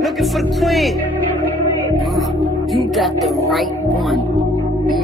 for the queen. Uh, you got the right one.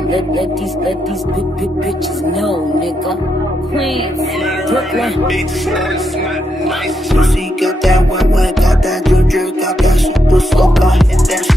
Let, let these let these big big bitches know, nigga. Queens, Brooklyn. Pussy got that wet wet, got that ginger, got that super soak. I hit that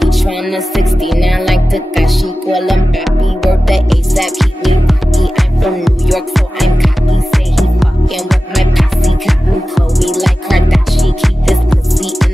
be tryna 69 like Tekashi. Call him Pappy. Work the ASAP. Keep me rocky. I'm from New York, so I'm cocky. Say he fucking with my posse. Cotton Chloe like Kardashian. Keep this pussy in